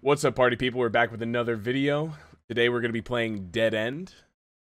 What's up, party people? We're back with another video. Today we're going to be playing Dead End.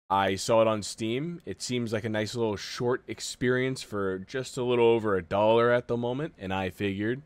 I saw it on Steam. It seems like a nice little short experience for just a little over a dollar at the moment, and I figured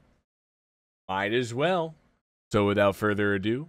might as well. So without further ado,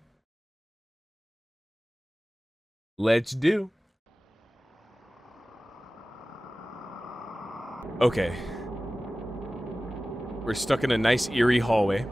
let's do. Okay. We're stuck in a nice eerie hallway.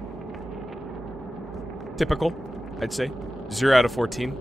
Typical, I'd say. 0 out of 14.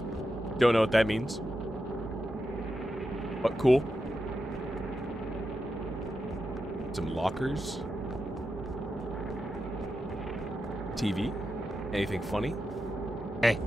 Don't know what that means. But cool. Some lockers. TV. Anything funny? Hey,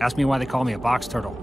ask me why they call me a box turtle.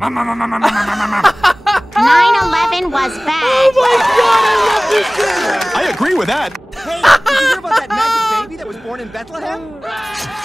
9-11 was bad. Oh my god, I love this game! I agree with that. Hey, did you hear about that magic baby that was born in Bethlehem?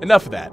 Enough of that.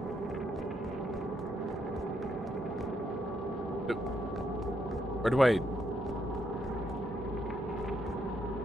Where do I...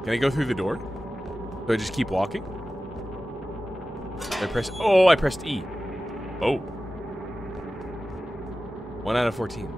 Can I go through the door? Do I just keep walking? I press... Oh, I pressed E. Oh. 1 out of 14.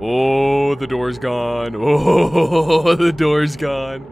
Oh, the door's gone. Oh, the door's gone.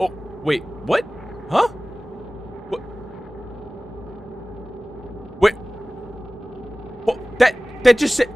Oh, wait, what? Huh? What? Wait. Oh, that, that just said,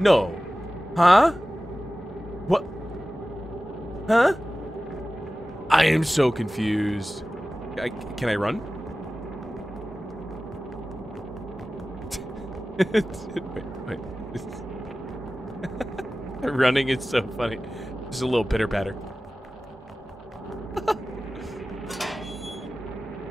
no. Huh? What? Huh? I am so confused. I, can I run? wait, wait. Running is so funny. Just a little pitter patter.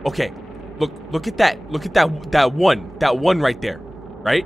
Okay. Look look at that. Look at that that one. That one right there. Right?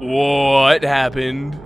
What happened?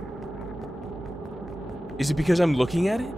Is it because I'm looking at it?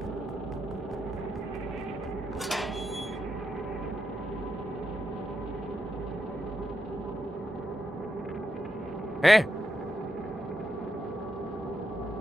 Eh.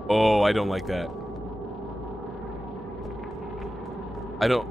Oh, I don't like that. I don't.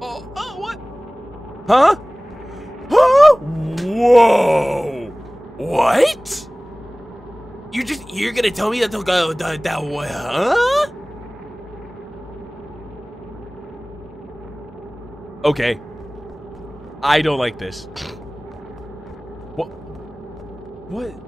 Oh, oh, what? Huh? Huh? Whoa! What? You just you're gonna tell me that the guy that that way, huh? Okay. I don't like this. What? What?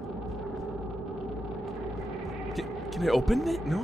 Can, I open it? No.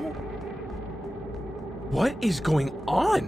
What is going on?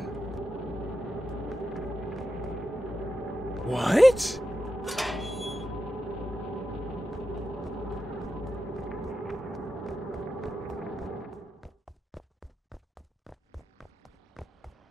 What?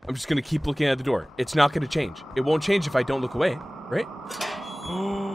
I'm just gonna keep looking at the door. It's not gonna change. It won't change if I don't look away, right? Oh.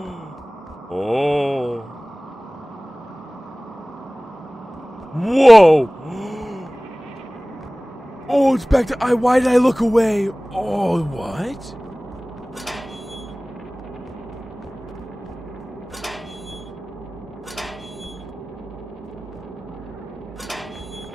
Whoa. Oh, it's back to I. Why did I look away? Oh, what?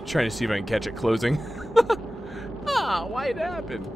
Trying to see if I can catch it closing. ah, why it happened?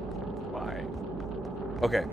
Why? Okay.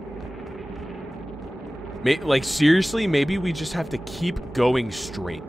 May like, seriously, maybe we just have to keep going straight.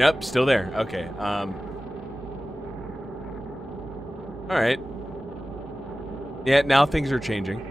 Nope, still there. Okay, um... Alright. Yeah, now things are changing.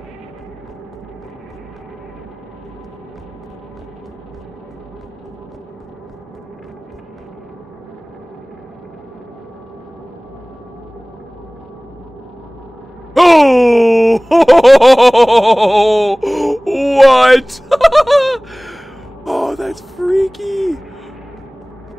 Oh! What? oh, that's freaky.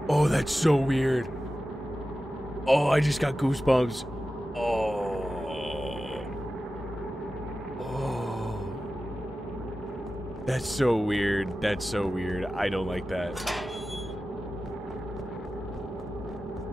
Oh, that's so weird. Oh, I just got goosebumps. Oh. Oh. That's so weird. That's so weird. I don't like that.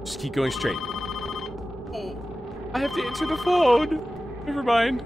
Just keep going straight. Oh. I have to answer the phone. Never mind.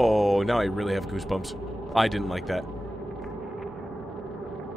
Oh, now I really have goosebumps. I didn't like that.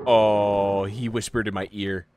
Oh, he whispered in my ear.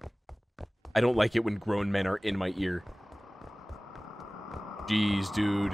I don't like it when grown men are in my ear. Jeez, dude.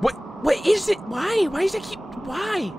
What? What is it? Why? Why does it keep? Why?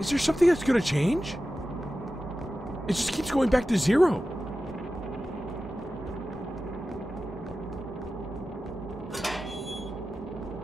Is there something that's gonna change? It just keeps going back to zero.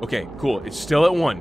Okay, cool. It's still at one.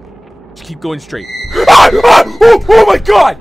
Just keep going straight. Ah! Ah! Oh, oh my god!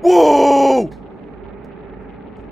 Whoa!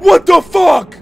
What the fuck?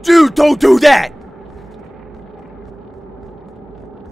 Dude, don't do that!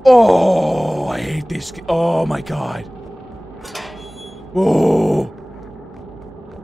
Oh, I hate this. Oh my god. Oh.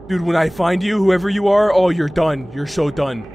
Dude, when I find you, whoever you are, oh, you're done. You're so done.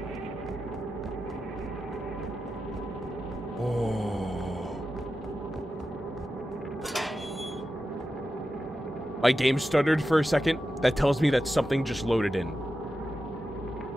My game stuttered for a second. That tells me that something just loaded in.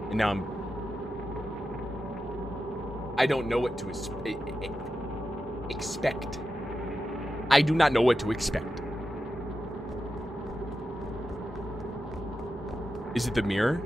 And now I'm... I don't know what to expect. I do not know what to expect. Is it the mirror?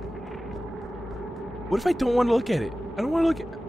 What if I don't want to look at it? I don't want to look at...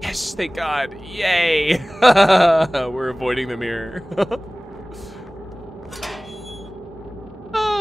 Yes, thank God. Yay! We're avoiding the mirror.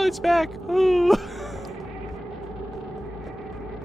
it's back.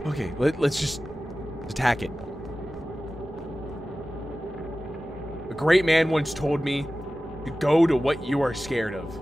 Okay, let, let's just attack it. A great man once told me to go to what you are scared of.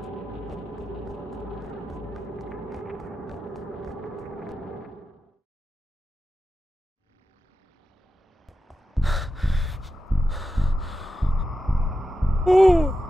oh.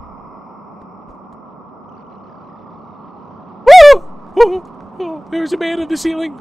Oh, oh, there's a man in the ceiling.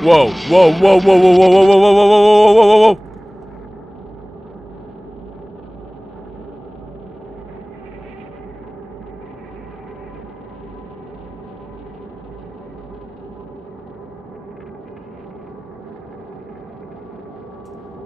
Whoa, whoa, whoa, whoa, whoa, whoa, whoa, whoa, whoa, whoa, whoa, whoa, whoa, whoa.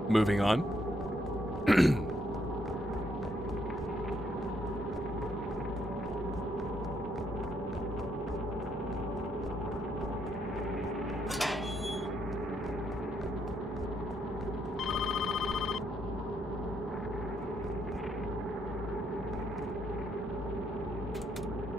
Moving on.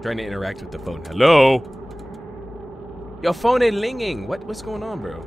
Trying to interact with the phone. Hello? Your phone is linging. What? What's going on, bro?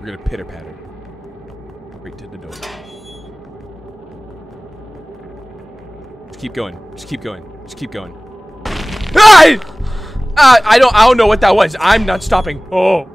We're gonna pitter patter. Right to the door. Just keep going. Just keep going. Just keep going. Ah! Uh, I don't. I don't know what that was. I'm not stopping. Oh.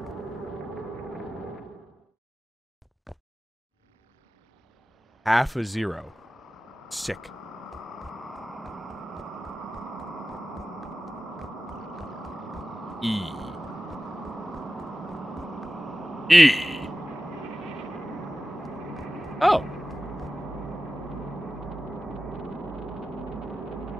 Half a zero. Sick. E. E. Oh.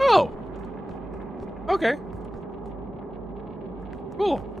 Oh. Okay. Cool.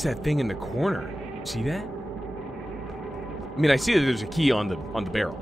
is that thing in the corner? See that? I mean, I see that there's a key on the on the barrel.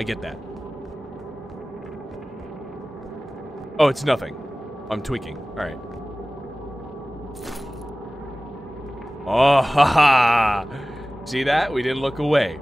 I get that. Oh, it's nothing. I'm tweaking. All right. Oh, ha ha! See that? We didn't look away.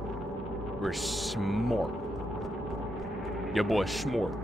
We're smart. Your boy smart.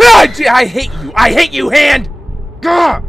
Ah, I hate you. I hate you, hand. Gah!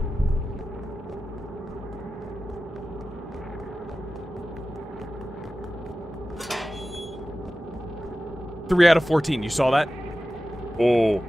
Three out of 14. You saw that? Oh.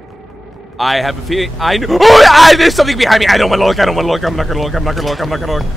I have a feeling. I know. Oh, I, there's something behind me. I don't want to look. I don't want to look. I'm not going to look. I'm not going to look. I'm not going to look.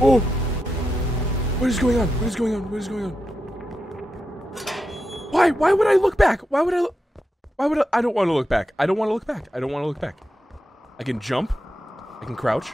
Oh. What is going on? What is going on? What is going on? Why? Why would I look back? Why would I? Why would I? I don't want to look back. I don't want to look back. I don't want to look back. I can jump. I can crouch.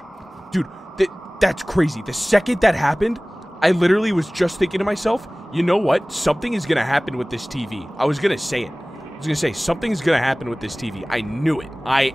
Dude, th that's crazy. The second that happened, I literally was just thinking to myself, you know what? Something is going to happen with this TV. I was going to say it. I was going to say, something's going to happen with this TV. I knew it. I,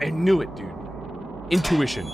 I knew it, dude. Intuition.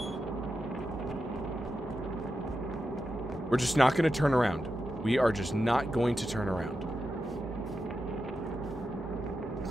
We're just not going to turn around. We are just not going to turn around.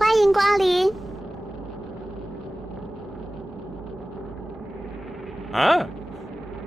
欢迎光临。 Huh?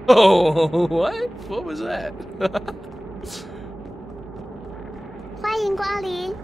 Oh, what? What was that? 欢迎光临。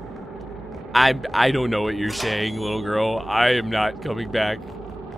I I don't know what you're saying, little girl. I am not coming back.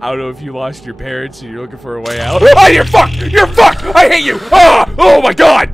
I don't know if you lost your parents and you're looking for a way out. Oh, you're fucked! You're fucked! I hate you! Ah! Oh my god!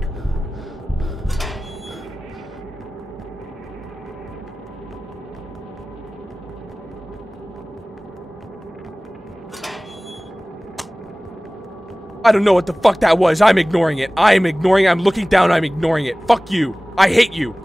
I don't know what the fuck that was. I'm ignoring it. I am ignoring it. I'm looking down. I'm ignoring it. Fuck you. I hate you.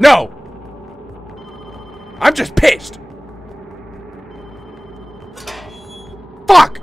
No! I'm just pissed! Fuck!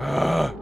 Ugh.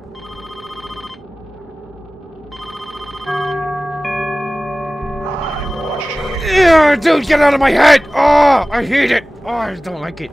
Dude, get out of my head! Oh, I hate it! Oh, I don't like it.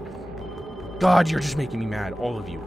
God, you're just making me mad, all of you.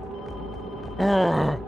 Ugh.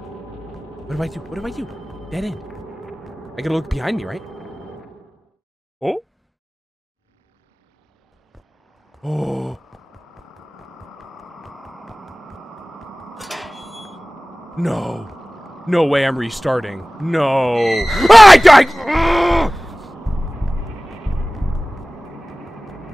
What do I do? What do I do? Dead end. I gotta look behind me, right? Oh? Oh. No. No way I'm restarting. No. Ah, I died!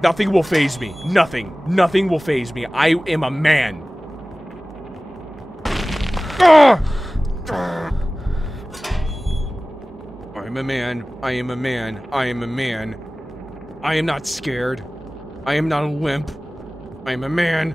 Nothing will faze me. Nothing. Nothing will faze me. I am a man. Ah! I'm a man. I am a man. I am a man. I am not scared. I am not a wimp. I am a man.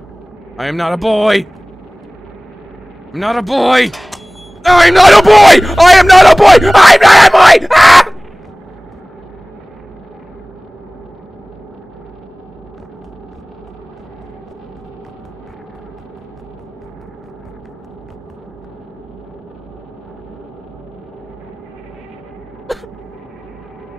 I am not a boy. I'm not a boy. I'm not a boy. I am not a boy. I'm not a boy. Ah!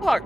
Fuck.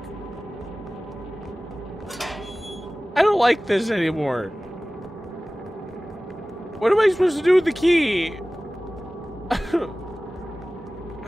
I don't like this anymore. What am I supposed to do with the key?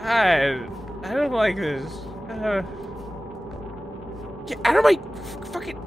I, I don't like this. Uh, get out of my fucking.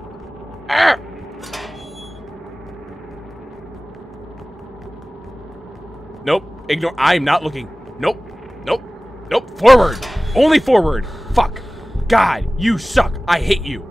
Ah! Nope. Ignore. I'm not looking. Nope. Nope. Nope. Forward. Only forward. Fuck. God, you suck. I hate you.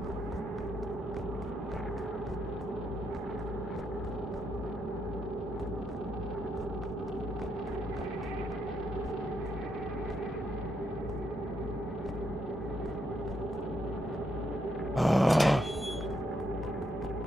Ugh.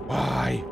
Why?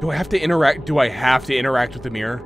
Do I have to interact? Do I have to interact with the mirror?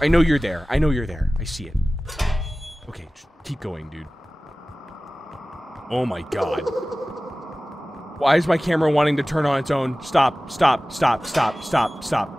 I know you're there. I know you're there. I see it. Okay, keep going, dude. Oh my god. Why is my camera wanting to turn on its own? Stop, stop, stop, stop, stop, stop.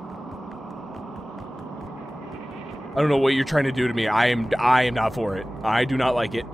I don't know what you're trying to do to me. I am I am not for it. I do not like it.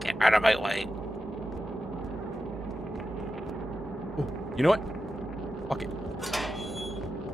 Get out of my way. You know what? Fuck it.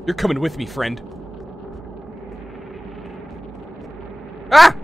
You're coming with me, friend. Ah!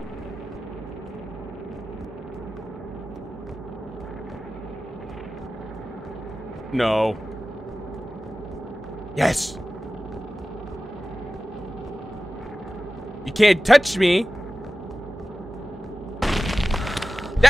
No. Yes! You can't touch me.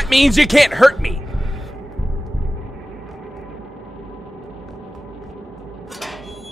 That means you can't hurt me.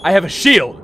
I have a shield.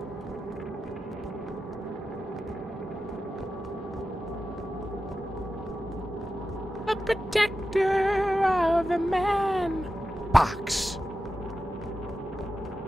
A protector of the man. Box.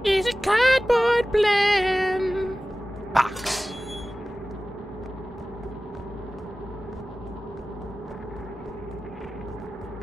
Is a cardboard blend. Box.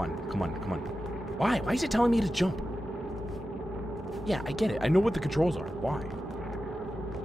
Come on, come on, come on. Why? Is it telling me to jump? Yeah, I get it. I know what the controls are. Why?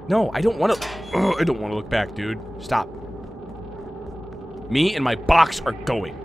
No, I don't want to... I don't want to look back, dude. Stop. Me and my box are going.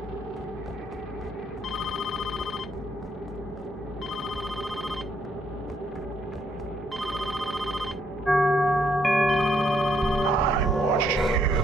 I'm watching you.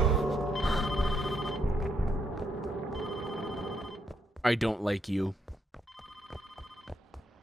I don't like you.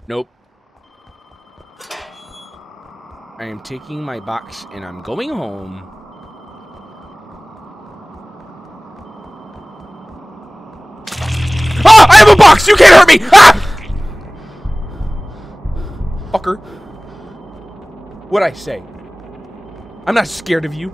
Nope. I am taking my box and I'm going home. Ah! I have a box! You can't hurt me! Ah! Fucker. What'd I say? I'm not scared of you.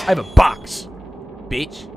I have a box, bitch.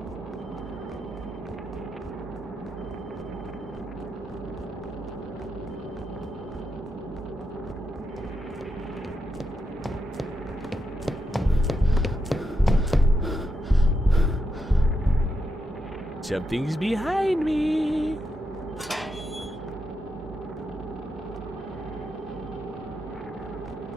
Something's behind me.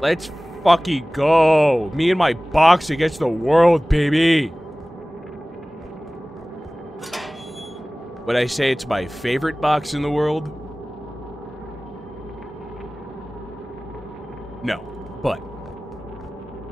Let's fucking go. Me and my box against the world, baby. Would I say it's my favorite box in the world? No, but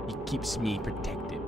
he keeps me protected.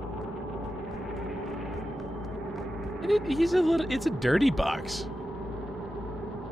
And it, he's a little, it's a dirty box.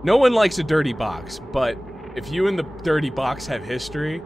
No one likes a dirty box, but if you and the dirty box have history, you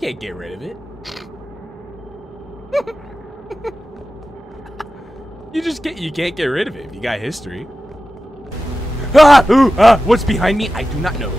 can't get rid of it. you just get, you can't get rid of it if you got history. Ah, ooh, ah, what's behind me? I do not know.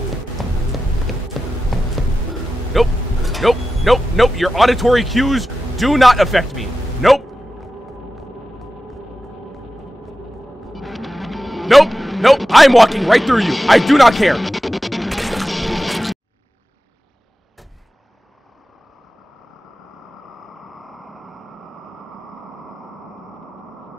Nope. Nope. Your auditory cues do not affect me. Nope. Nope. Nope. I'm walking right through you. I do not care.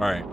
All right.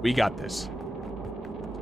We got this.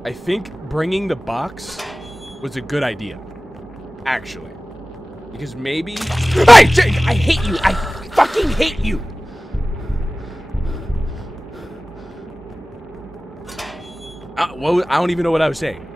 I think bringing the box was a good idea. Actually. Because maybe... J- I hate you! I fucking hate you! Uh, what, I don't even know what I was saying.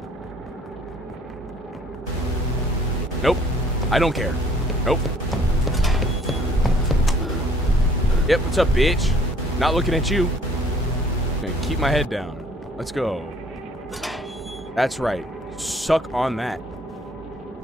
Nope. I don't care. Nope. Yep, what's up, bitch? Not looking at you Gonna keep my head down. Let's go. That's right. Suck on that.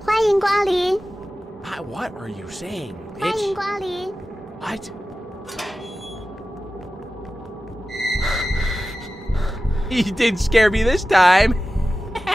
欢迎光临， Ah, What are you saying, 欢迎 bitch? 光临， What? he did scare me this time.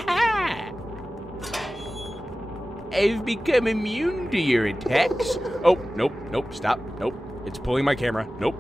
I've become immune to your attacks. Oh, nope, nope, stop, nope. It's pulling my camera. Nope,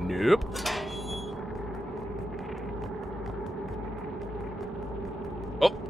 nope.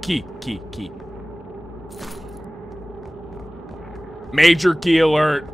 Key, key, key. Major key alert.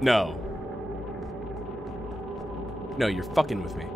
No. No, you're fucking with me.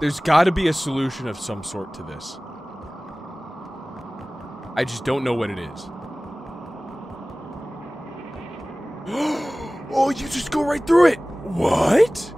There's got to be a solution of some sort to this. I just don't know what it is. oh, you just go right through it. What?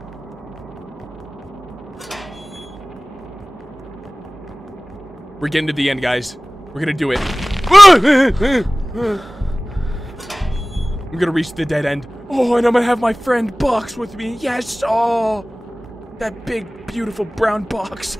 We're getting to the end, guys. We're gonna do it. I'm gonna reach the dead end. Oh, and I'm gonna have my friend Box with me. Yes. Oh, that big, beautiful brown box.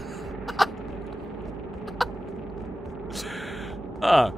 uh,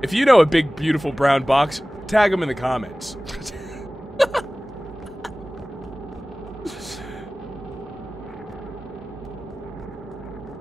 if you know a big, beautiful brown box, tag them in the comments.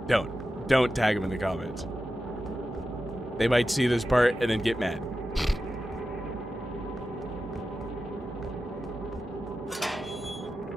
don't. Don't tag them in the comments. They might see this part and then get mad.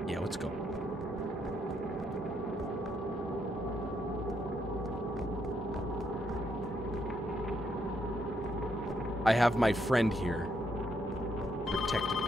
yeah, let's go. I have my friend here. Protecting me.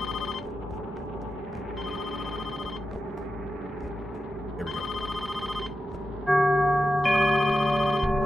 Here we go.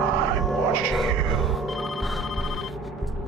I'm watching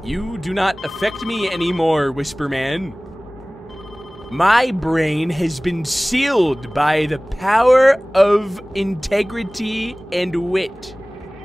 you. You do not affect me anymore, Whisperman. My brain has been sealed by the power of integrity and wit.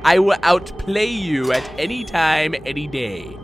I will outplay you at any time, any day.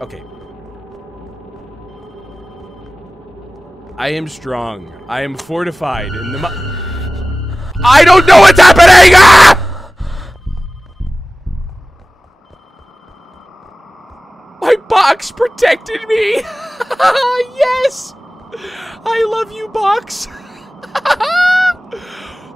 Okay. I am strong. I am fortified in the. I don't know what's happening! Ah! My box protected me! yes! I love you, box!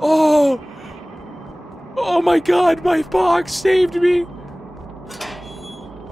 oh! Oh my god, my box saved me!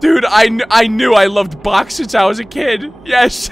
Dude, I, kn- I knew I loved box since I was a kid. Yes!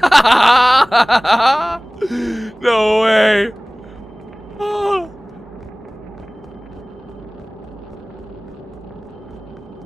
no way!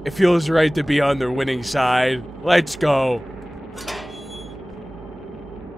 It feels right to be on the winning side. Let's go.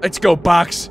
Let's go, Box.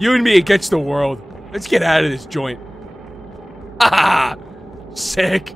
You and me against the world. Let's get out of this joint. Ah! Sick.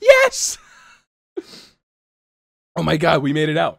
yes! Oh my god, we made it out.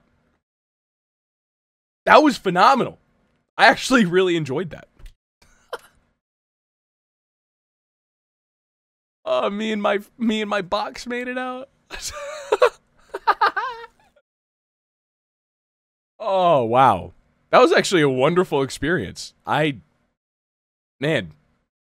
That was phenomenal. I actually really enjoyed that. Oh, me and my me and my box made it out. oh, wow. That was actually a wonderful experience. I man,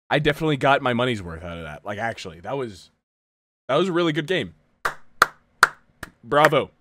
I definitely got my money's worth out of that. Like actually, that was that was a really good game. Bravo.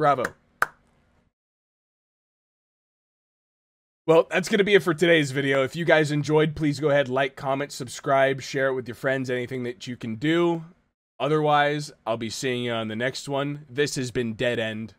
Bravo. Well, that's going to be it for today's video. If you guys enjoyed, please go ahead, like, comment, subscribe, share it with your friends, anything that you can do. Otherwise, I'll be seeing you on the next one. This has been Dead End.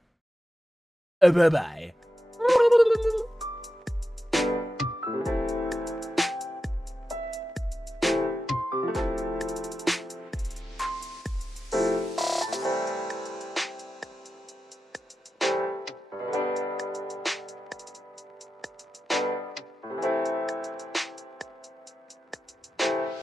Bye-bye.